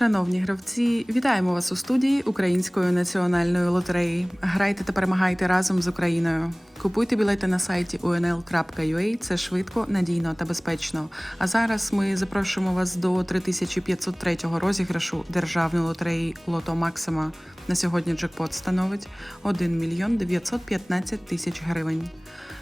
Шановні гравці, вітаємо вас у студії Української національної лотереї. Грайте та перемагайте разом з Україною. Купуйте білети на сайті unl.ua, це швидко, надійно та безпечно. А зараз ми запрошуємо вас до 3503 розіграшу державної лотереї Лото Максима. На сьогодні джекпот становить 1 мільйон 915 тисяч гривень.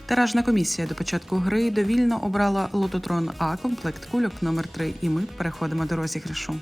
Тиражна комісія до початку гри довільно обрала лототрон А комплект кульок номер 3 і ми переходимо до розіграшу.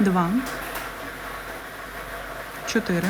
Два. Чотири.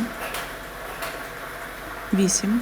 Вісім.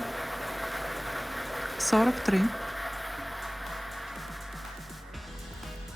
Сорок три.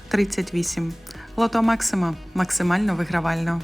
Тридцять вісім. Лото Максима. Максимально вигравально.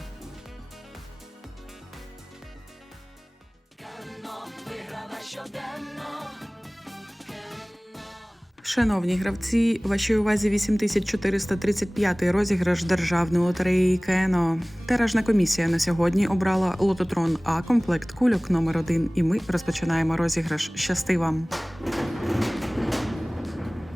Шановні гравці, вашій увазі 8435 розіграш державної лотереї КНО. Тиражна комісія на сьогодні обрала лототрон А комплект кульок номер 1 і ми розпочинаємо розіграш. Щасти вам!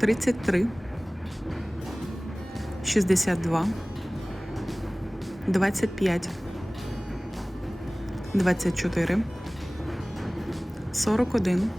Тридцять три, шістдесят два, двадцять п'ять. 24, 41,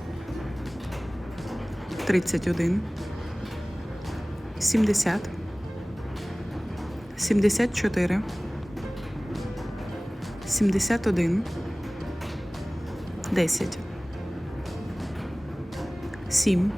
31, 70, 74, 71, 10, 7,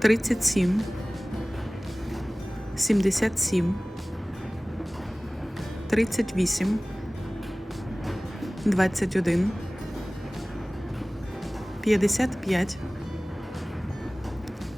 37, 77, 38, 21, 55,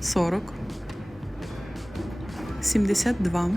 40, 72,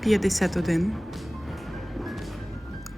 51,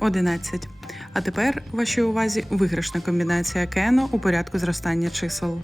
11. А тепер вашій увазі виграшна комбінація кено у порядку зростання чисел.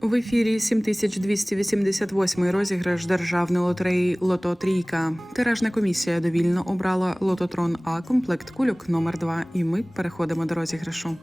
В ефірі 7288 розіграш державної лотереї Лото Трійка. Тиражна комісія довільно обрала Лототрон А комплект кульок номер 2 і ми переходимо до розіграшу.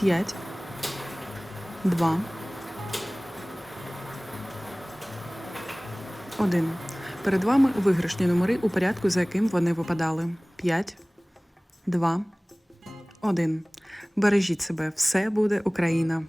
П'ять. Два. Один. Перед вами виграшні номери у порядку, за яким вони випадали: 5, 2, 1. Бережіть себе, все буде Україна.